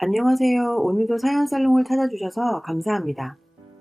안녕하세요. 오늘도 사연살롱을 찾아주셔서 감사합니다.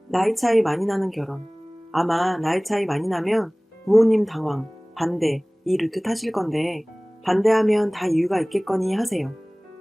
나이 차이 많이 나는 결혼. 아마 나이 차이 많이 나면 부모님 당황, 반대, 이 루트 타실 건데 반대하면 다 이유가 있겠거니 하세요.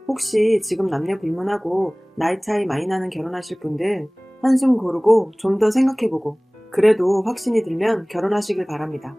혹시 지금 남녀 불문하고 나이 차이 많이 나는 결혼하실 분들 한숨 고르고 좀 더 생각해보고 그래도 확신이 들면 결혼하시길 바랍니다.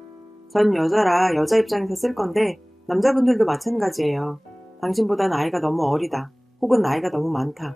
전 여자라 여자 입장에서 쓸 건데 남자분들도 마찬가지예요. 당신보다 나이가 너무 어리다. 혹은 나이가 너무 많다.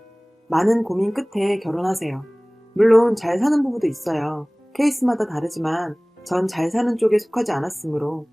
많은 고민 끝에 결혼하세요. 물론 잘 사는 부부도 있어요. 케이스마다 다르지만 전 잘 사는 쪽에 속하지 않았으므로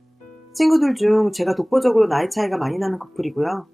친구들 중 제가 독보적으로 나이 차이가 많이 나는 커플이고요.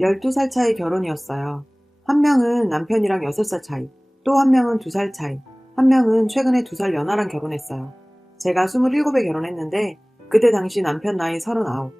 12살 차이 결혼이었어요. 한 명은 남편이랑 6살 차이, 또 한 명은 2살 차이, 한 명은 최근에 2살 연하랑 결혼했어요. 제가 27에 결혼했는데 그때 당시 남편 나이 39.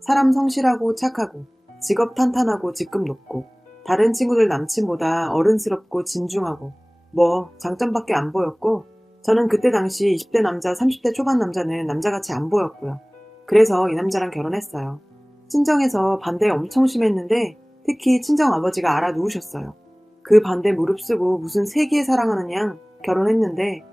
사람 성실하고 착하고 직업 탄탄하고 직급 높고 다른 친구들 남친보다 어른스럽고 진중하고 뭐 장점밖에 안 보였고 저는 그때 당시 20대 남자 30대 초반 남자는 남자같이 안 보였고요. 그래서 이 남자랑 결혼했어요. 친정에서 반대 엄청 심했는데 특히 친정 아버지가 알아 누우셨어요. 그 반대 무릅쓰고 무슨 세기에 사랑하는 양 결혼했는데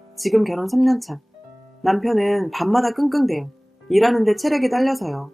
지금 결혼 3년차. 남편은 밤마다 끙끙대요. 일하는데 체력이 딸려서요.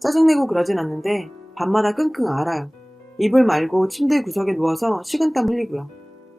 짜증내고 그러진 않는데 밤마다 끙끙 앓아요. 이불 말고 침대 구석에 누워서 식은땀 흘리고요.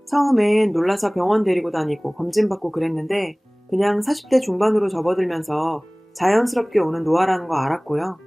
처음엔 놀라서 병원 데리고 다니고 검진받고 그랬는데 그냥 40대 중반으로 접어들면서 자연스럽게 오는 노화라는 거 알았고요.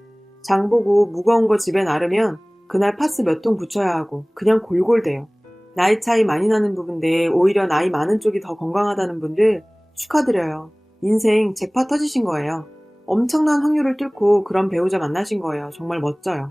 장 보고 무거운 거 집에 나르면 그날 파스 몇 통 붙여야 하고 그냥 골골대요. 나이 차이 많이 나는 부분인데 오히려 나이 많은 쪽이 더 건강하다는 분들 축하드려요. 인생 잭팟 터지신 거예요. 엄청난 확률을 뚫고 그런 배우자 만나신 거예요. 정말 멋져요.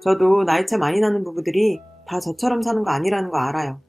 저도 나이차 많이 나는 부부들이 다 저처럼 사는 거 아니라는 거 알아요.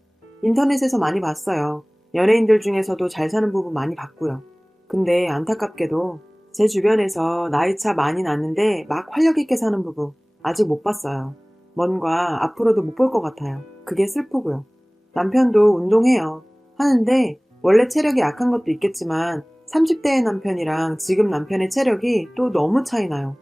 인터넷에서 많이 봤어요. 연예인들 중에서도 잘 사는 부부 많이 봤고요. 근데 안타깝게도 제 주변에서 나이차 많이 났는데 막 활력 있게 사는 부부 아직 못 봤어요. 뭔가 앞으로도 못 볼 것 같아요. 그게 슬프고요. 남편도 운동해요. 하는데 원래 체력이 약한 것도 있겠지만 30대의 남편이랑 지금 남편의 체력이 또 너무 차이 나요.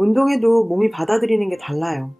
운동해도 몸이 받아들이는 게 달라요.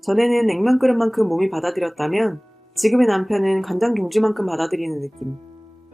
전에는 냉면 끓은 만큼 몸이 받아들였다면 지금의 남편은 간장 종지만큼 받아들이는 느낌.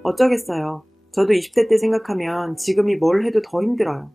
어쩌겠어요. 저도 20대 때 생각하면 지금이 뭘 해도 더 힘들어요.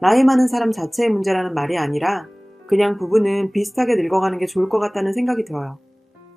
나이 많은 사람 자체의 문제라는 말이 아니라 그냥 부부는 비슷하게 늙어가는 게 좋을 것 같다는 생각이 들어요.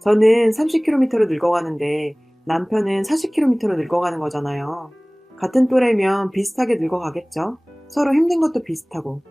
저는 30km로 늙어가는데 남편은 40km로 늙어가는 거잖아요. 같은 또래면 비슷하게 늙어가겠죠? 서로 힘든 것도 비슷하고.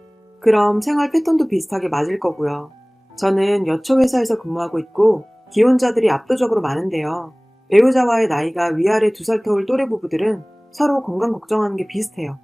그럼 생활 패턴도 비슷하게 맞을 거고요. 저는 여초 회사에서 근무하고 있고 기혼자들이 압도적으로 많은데요. 배우자와의 나이가 위아래 두 살 터울 또래 부부들은 서로 건강 걱정하는 게 비슷해요.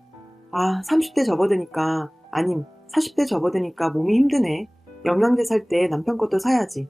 아, 30대 접어드니까, 아님, 40대 접어드니까 몸이 힘드네. 영양제 살 때 남편 것도 사야지.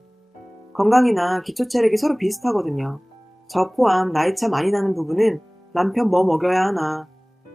건강이나 기초 체력이 서로 비슷하거든요. 저 포함 나이차 많이 나는 부부는 남편 뭐 먹여야 하나.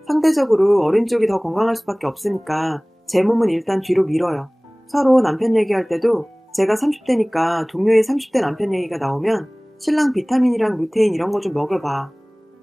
상대적으로 어린 쪽이 더 건강할 수밖에 없으니까 제 몸은 일단 뒤로 밀어요. 서로 남편 얘기할 때도 제가 30대니까 동료의 30대 남편 얘기가 나오면 신랑 비타민이랑 루테인 이런 거 좀 먹여봐.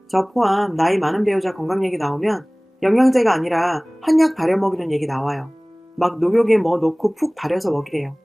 저 포함 나이 많은 배우자 건강 얘기 나오면 영양제가 아니라 한약 다려 먹이는 얘기 나와요. 막 녹욕에 뭐 넣고 푹 다려서 먹이래요.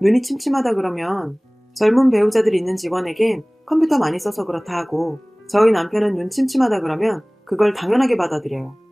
눈이 침침하다 그러면 젊은 배우자들이 있는 직원에겐 컴퓨터 많이 써서 그렇다 하고 저희 남편은 눈 침침하다 그러면 그걸 당연하게 받아들여요.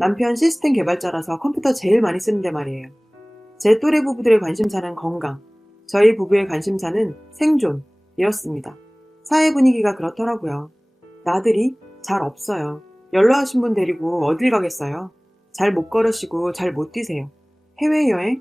남편 시스템 개발자라서 컴퓨터 제일 많이 쓰는데 말이에요. 제 또래 부부들의 관심사는 건강, 저희 부부의 관심사는 생존, 이렇습니다. 사회 분위기가 그렇더라고요. 나들이 잘 없어요. 연로하신 분 데리고 어딜 가겠어요? 잘 못 걸으시고 잘 못 뛰세요. 해외여행?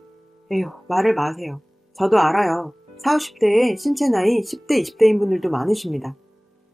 에휴, 말을 마세요. 저도 알아요. 40, 50대에 신체 나이 10대, 20대인 분들도 많으십니다.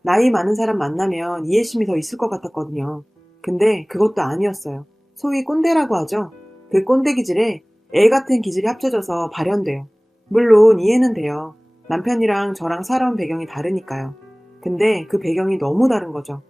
나이 많은 사람 만나면 이해심이 더 있을 것 같았거든요. 근데 그것도 아니었어요. 소위 꼰대라고 하죠. 그 꼰대 기질에 애 같은 기질이 합쳐져서 발현돼요. 물론 이해는 돼요. 남편이랑 저랑 살아온 배경이 다르니까요. 근데 그 배경이 너무 다른 거죠.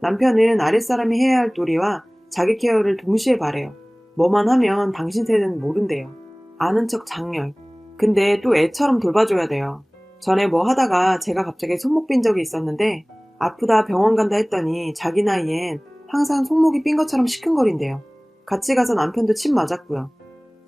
남편은 아랫사람이 해야 할 도리와 자기 케어를 동시에 바래요. 뭐만 하면 당신 세대는 모른대요. 아는 척 장렬. 근데 또 애처럼 돌봐줘야 돼요. 전에 뭐 하다가 제가 갑자기 손목 빈 적이 있었는데 아프다 병원 간다 했더니 자기 나이엔 항상 손목이 삔 것처럼 시큰거린대요. 같이 가서 남편도 침 맞았고요.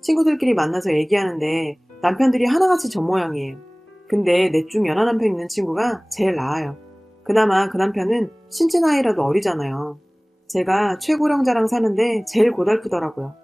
친구들끼리 만나서 얘기하는데 남편들이 하나같이 전 모양이에요. 근데 넷중 연하 남편 있는 친구가 제일 나아요. 그나마 그 남편은 신체 나이라도 어리잖아요. 제가 최고령자랑 사는데 제일 고달프더라고요.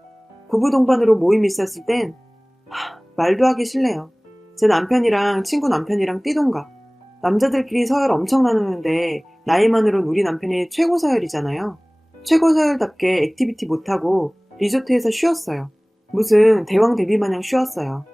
부부 동반으로 모임 있었을 땐 하, 말도 하기 싫네요. 제 남편이랑 친구 남편이랑 띠동갑. 남자들끼리 서열 엄청 나누는데 나이만으론 우리 남편이 최고 서열이잖아요. 최고 서열답게 액티비티 못하고 리조트에서 쉬었어요. 무슨 대왕 대비 마냥 쉬었어요.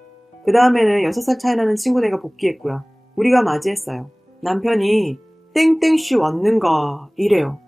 그 다음에는 6살 차이 나는 친구네가 복귀했고요. 우리가 맞이했어요. 남편이 땡땡씨 왔는가 이래요.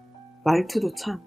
말투도 참.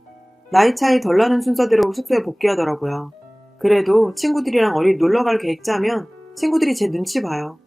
나이 차이 덜 나는 순서대로 숙소에 복귀하더라고요. 그래도 친구들이랑 어디 놀러 갈 계획 짜면 친구들이 제 눈치 봐요.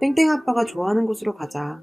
땡땡 아빠가 좋아하는 곳으로 가자.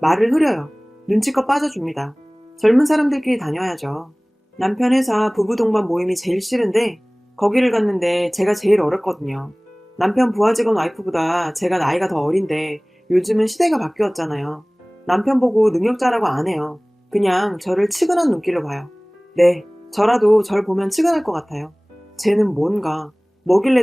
말을 흐려요. 눈치껏 빠져줍니다. 젊은 사람들끼리 다녀야죠. 남편 회사 부부 동반 모임이 제일 싫은데 거기를 갔는데 제가 제일 어렸거든요. 남편 부하 직원 와이프보다 제가 나이가 더 어린데 요즘은 시대가 바뀌었잖아요. 남편 보고 능력자라고 안 해요. 그냥 저를 치근한 눈길로 봐요. 네, 저라도 절 보면 치근할 것 같아요. 쟤는 뭔가, 뭐길래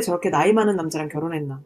저렇게 나이 많은 남자랑 결혼했나?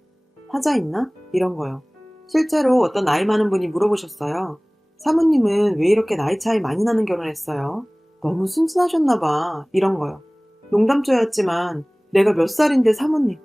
하자 있나? 이런 거요. 실제로 어떤 나이 많은 분이 물어보셨어요. 사모님은 왜 이렇게 나이 차이 많이 나는 결혼했어요? 너무 순진하셨나봐. 이런 거요. 농담조였지만 내가 몇 살인데 사모님.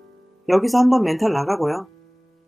여기서 한번 멘탈 나가고요.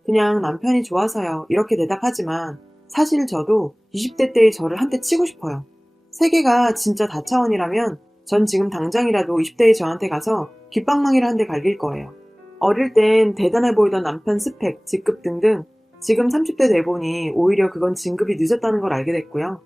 그냥 남편이 좋아서요. 이렇게 대답하지만 사실 저도 20대 때의 저를 한대 치고 싶어요. 세계가 진짜 다차원이라면 전 지금 당장이라도 20대의 저한테 가서 귓방망이를 한 대 갈길 거예요. 어릴 땐 대단해 보이던 남편 스펙, 직급 등등 지금 30대 돼 보니 오히려 그건 진급이 늦었다는 걸 알게 됐고요.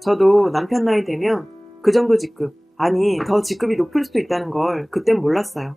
저도 남편 나이 되면 그 정도 직급, 아니 더 직급이 높을 수도 있다는 걸 그땐 몰랐어요.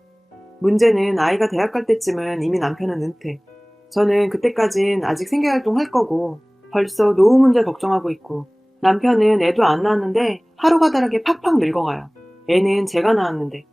문제는 아이가 대학 갈 때쯤은 이미 남편은 은퇴. 저는 그때까진 아직 생계활동 할 거고 벌써 노후 문제 걱정하고 있고 남편은 애도 안 낳았는데 하루가 다르게 팍팍 늙어가요. 애는 제가 낳았는데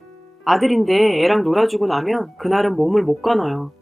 아들인데 애랑 놀아주고 나면 그날은 몸을 못 가눠요.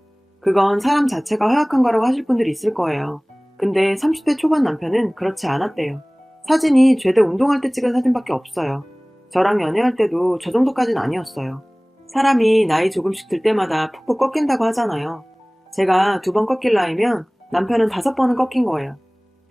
그건 사람 자체가 허약한 거라고 하실 분들이 있을 거예요. 근데 30대 초반 남편은 그렇지 않았대요. 사진이 죄다 운동할 때 찍은 사진밖에 없어요. 저랑 연애할 때도 저 정도까지는 아니었어요. 사람이 나이 조금씩 들 때마다 푹푹 꺾인다고 하잖아요. 제가 두 번 꺾일 나이면 남편은 다섯 번은 꺾인 거예요.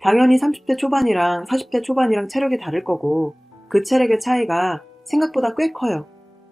당연히 30대 초반이랑 40대 초반이랑 체력이 다를 거고 그 체력의 차이가 생각보다 꽤 커요.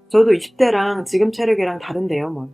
저도 20대랑 지금 체력이랑 다른데요, 뭘.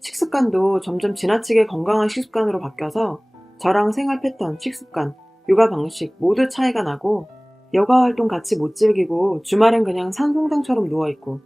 식습관도 점점 지나치게 건강한 식습관으로 바뀌어서 저랑 생활 패턴, 식습관, 육아 방식 모두 차이가 나고 여가 활동 같이 못 즐기고 주말엔 그냥 산송장처럼 누워있고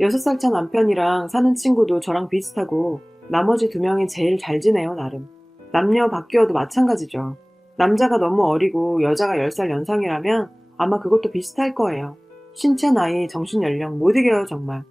6살 차 남편이랑 사는 친구도 저랑 비슷하고 나머지 두 명이 제일 잘 지내요, 나름. 남녀 바뀌어도 마찬가지죠. 남자가 너무 어리고 여자가 10살 연상이라면 아마 그것도 비슷할 거예요. 신체 나이, 정신 연령 못 이겨요, 정말.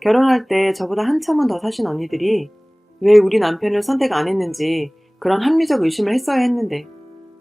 결혼할 때 저보다 한참은 더 사신 언니들이 왜 우리 남편을 선택 안 했는지 그런 합리적 의심을 했어야 했는데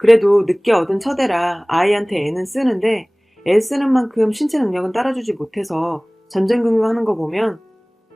그래도 늦게 얻은 처대라 아이한테 애는 쓰는데 애 쓰는 만큼 신체 능력은 따라주지 못해서 전전긍긍하는 거 보면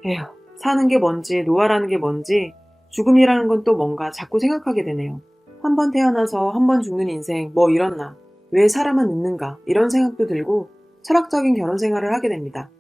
에휴 사는 게 뭔지 노화라는 게 뭔지 죽음이라는 건 또 뭔가 자꾸 생각하게 되네요. 한 번 태어나서 한 번 죽는 인생 뭐 이렇나 왜 사람은 늙는가 이런 생각도 들고 철학적인 결혼 생활을 하게 됩니다.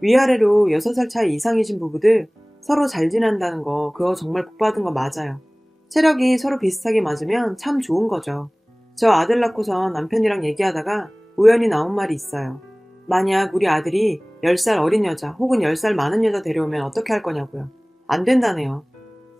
위아래로 6살 차이 이상이신 부부들 서로 잘 지낸다는 거 그거 정말 복 받은 거 맞아요. 체력이 서로 비슷하게 맞으면 참 좋은 거죠. 저 아들 낳고선 남편이랑 얘기하다가 우연히 나온 말이 있어요. 만약 우리 아들이 10살 어린 여자 혹은 10살 많은 여자 데려오면 어떻게 할 거냐고요. 안 된다네요.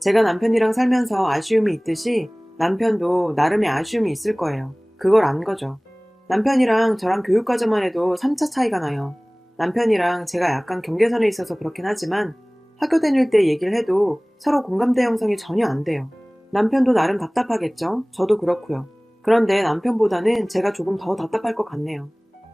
제가 남편이랑 살면서 아쉬움이 있듯이 남편도 나름의 아쉬움이 있을 거예요. 그걸 안 거죠. 남편이랑 저랑 교육과정만 해도 3차 차이가 나요. 남편이랑 제가 약간 경계선에 있어서 그렇긴 하지만 학교 다닐 때 얘기를 해도 서로 공감대 형성이 전혀 안 돼요. 남편도 나름 답답하겠죠? 저도 그렇고요. 그런데 남편보다는 제가 조금 더 답답할 것 같네요.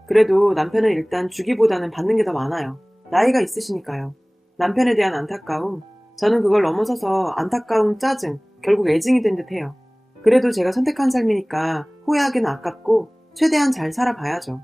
그래도 남편은 일단 주기보다는 받는 게 더 많아요. 나이가 있으시니까요. 남편에 대한 안타까움, 저는 그걸 넘어서서 안타까움, 짜증, 결국 애증이 된 듯 해요. 그래도 제가 선택한 삶이니까 후회하기는 아깝고 최대한 잘 살아봐야죠.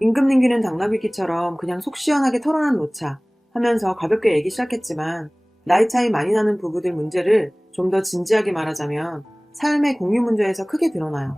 임금 님기는 당나귀기처럼 그냥 속 시원하게 털어놔 놓자 하면서 가볍게 얘기 시작했지만 나이 차이 많이 나는 부부들 문제를 좀 더 진지하게 말하자면 삶의 공유 문제에서 크게 드러나요.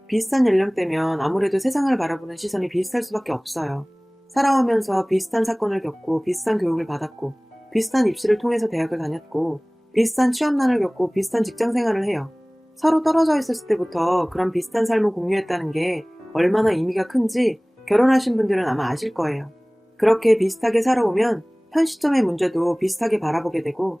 비슷한 연령대면 아무래도 세상을 바라보는 시선이 비슷할 수밖에 없어요. 살아오면서 비슷한 사건을 겪고 비슷한 교육을 받았고 비슷한 입시를 통해서 대학을 다녔고 비슷한 취업난을 겪고 비슷한 직장 생활을 해요. 서로 떨어져 있었을 때부터 그런 비슷한 삶을 공유했다는 게 얼마나 의미가 큰지 결혼하신 분들은 아마 아실 거예요. 그렇게 비슷하게 살아오면 현 시점의 문제도 비슷하게 바라보게 되고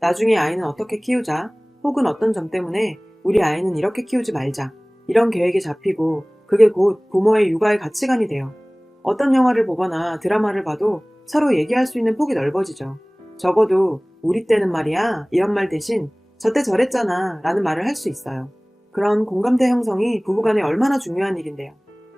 나중에 아이는 어떻게 키우자 혹은 어떤 점 때문에 우리 아이는 이렇게 키우지 말자 이런 계획이 잡히고 그게 곧 부모의 육아의 가치관이 돼요. 어떤 영화를 보거나 드라마를 봐도 서로 얘기할 수 있는 폭이 넓어지죠. 적어도 우리 때는 말이야 이런 말 대신 저때 저랬잖아 라는 말을 할 수 있어요. 그런 공감대 형성이 부부간에 얼마나 중요한 일인데요.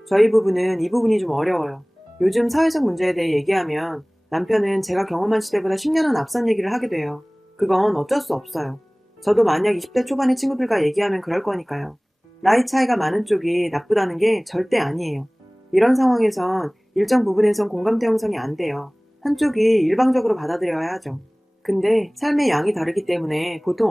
저희 부부는 이 부분이 좀 어려워요. 요즘 사회적 문제에 대해 얘기하면 남편은 제가 경험한 시대보다 10년은 앞선 얘기를 하게 돼요. 그건 어쩔 수 없어요. 저도 만약 20대 초반의 친구들과 얘기하면 그럴 거니까요. 나이 차이가 많은 쪽이 나쁘다는 게 절대 아니에요. 이런 상황에선 일정 부분에선 공감대 형성이 안 돼요. 한쪽이 일방적으로 받아들여야 하죠. 근데 삶의 양이 다르기 때문에 보통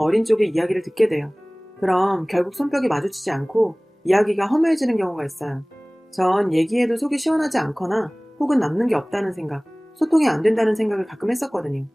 어린 쪽의 이야기를 듣게 돼요. 그럼 결국 손뼉이 마주치지 않고 이야기가 허무해지는 경우가 있어요. 전 얘기해도 속이 시원하지 않거나 혹은 남는 게 없다는 생각, 소통이 안 된다는 생각을 가끔 했었거든요.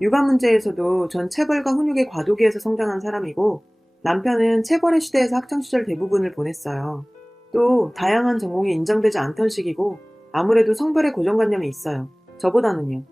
육아 문제에서도 전 체벌과 훈육의 과도기에서 성장한 사람이고 남편은 체벌의 시대에서 학창시절 대부분을 보냈어요. 또 다양한 전공이 인정되지 않던 시기고 아무래도 성별의 고정관념이 있어요. 저보다는요.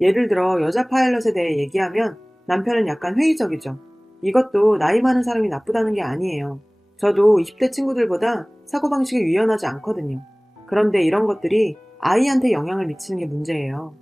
예를 들어 여자 파일럿에 대해 얘기하면 남편은 약간 회의적이죠. 이것도 나이 많은 사람이 나쁘다는 게 아니에요. 저도 20대 친구들보다 사고방식이 유연하지 않거든요. 그런데 이런 것들이 아이한테 영향을 미치는 게 문제예요.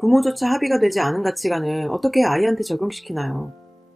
부모조차 합의가 되지 않은 가치관을 어떻게 아이한테 적용시키나요?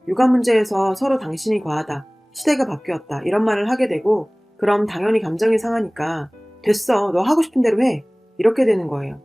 육아 문제에서 서로 당신이 과하다, 시대가 바뀌었다, 이런 말을 하게 되고, 그럼 당연히 감정이 상하니까, 됐어, 너 하고 싶은 대로 해. 이렇게 되는 거예요.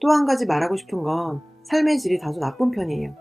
또 한 가지 말하고 싶은 건 삶의 질이 다소 나쁜 편이에요.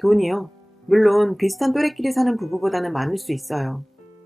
돈이요. 물론 비슷한 또래끼리 사는 부부보다는 많을 수 있어요.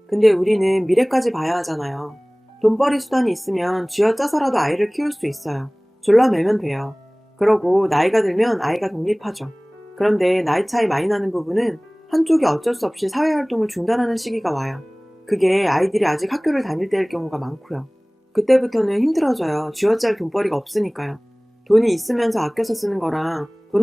근데 우리는 미래까지 봐야 하잖아요. 돈벌이 수단이 있으면 쥐어짜서라도 아이를 키울 수 있어요. 졸라매면 돼요. 그러고 나이가 들면 아이가 독립하죠. 그런데 나이 차이 많이 나는 부분은 한쪽이 어쩔 수 없이 사회활동을 중단하는 시기가 와요. 그게 아이들이 아직 학교를 다닐 때일 경우가 많고요. 그때부터는 힘들어져요. 쥐어짤 돈벌이가 없으니까요. 돈이 있으면서 아껴서 쓰는 거랑 돈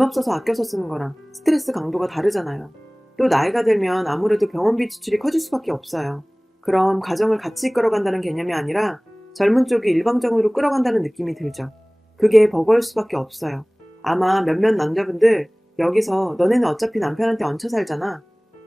없어서 아껴서 쓰는 거랑 스트레스 강도가 다르잖아요. 또 나이가 들면 아무래도 병원비 지출이 커질 수밖에 없어요. 그럼 가정을 같이 이끌어간다는 개념이 아니라 젊은 쪽이 일방적으로 끌어간다는 느낌이 들죠. 그게 버거울 수밖에 없어요. 아마 몇몇 남자분들 여기서 너네는 어차피 남편한테 얹혀 살잖아.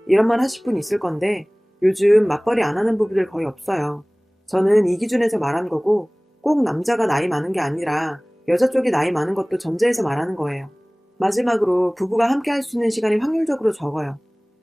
이런 말 하실 분 있을 건데 요즘 맞벌이 안 하는 부부들 거의 없어요. 저는 이 기준에서 말한 거고 꼭 남자가 나이 많은 게 아니라 여자 쪽이 나이 많은 것도 전제해서 말하는 거예요. 마지막으로 부부가 함께 할 수 있는 시간이 확률적으로 적어요.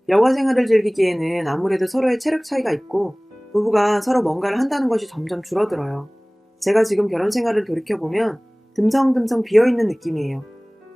여가 생활을 즐기기에는 아무래도 서로의 체력 차이가 있고 부부가 서로 뭔가를 한다는 것이 점점 줄어들어요. 제가 지금 결혼 생활을 돌이켜보면 듬성듬성 비어있는 느낌이에요.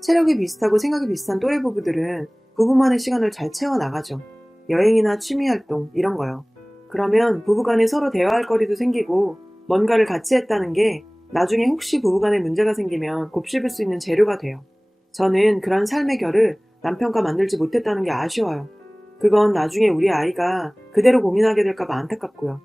체력이 비슷하고 생각이 비슷한 또래 부부들은 부부만의 시간을 잘 채워나가죠. 여행이나 취미활동, 이런 거요. 그러면 부부간에 서로 대화할 거리도 생기고 뭔가를 같이 했다는 게 나중에 혹시 부부간에 문제가 생기면 곱씹을 수 있는 재료가 돼요. 저는 그런 삶의 결을 남편과 만들지 못했다는 게 아쉬워요. 그건 나중에 우리 아이가 그대로 고민하게 될까봐 안타깝고요.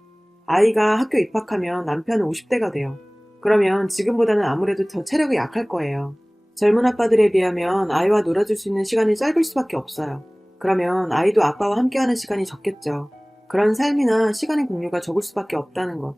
아이가 학교 입학하면 남편은 50대가 돼요. 그러면 지금보다는 아무래도 더 체력이 약할 거예요. 젊은 아빠들에 비하면 아이와 놀아줄 수 있는 시간이 짧을 수밖에 없어요. 그러면 아이도 아빠와 함께하는 시간이 적겠죠. 그런 삶이나 시간의 공유가 적을 수밖에 없다는 것.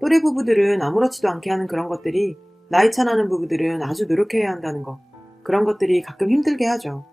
또래 부부들은 아무렇지도 않게 하는 그런 것들이 나이 차 나는 부부들은 아주 노력해야 한다는 것. 그런 것들이 가끔 힘들게 하죠.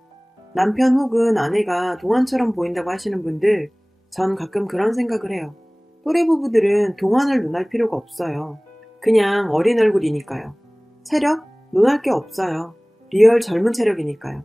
남편 혹은 아내가 동안처럼 보인다고 하시는 분들, 전 가끔 그런 생각을 해요. 또래 부부들은 동안을 논할 필요가 없어요. 그냥 어린 얼굴이니까요. 체력? 논할 게 없어요. 리얼 젊은 체력이니까요.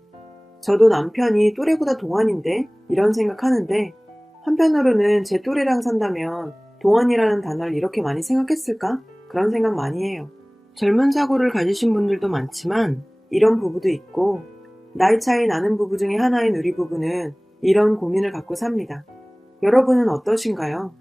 저도 남편이 또래보다 동안인데? 이런 생각하는데, 한편으로는 제 또래랑 산다면 동안이라는 단어를 이렇게 많이 생각했을까? 그런 생각 많이 해요. 젊은 사고를 가지신 분들도 많지만 이런 부부도 있고 나이 차이 나는 부부 중에 하나인 우리 부부는 이런 고민을 갖고 삽니다. 여러분은 어떠신가요?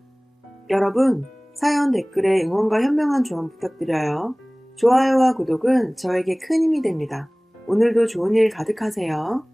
여러분, 사연 댓글에 응원과 현명한 조언 부탁드려요. 좋아요와 구독은 저에게 큰 힘이 됩니다. 오늘도 좋은 일 가득하세요.